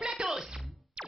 Platos.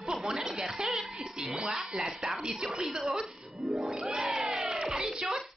Pour mon anniversaire, c'est moi la star des surprises. Allez, tchos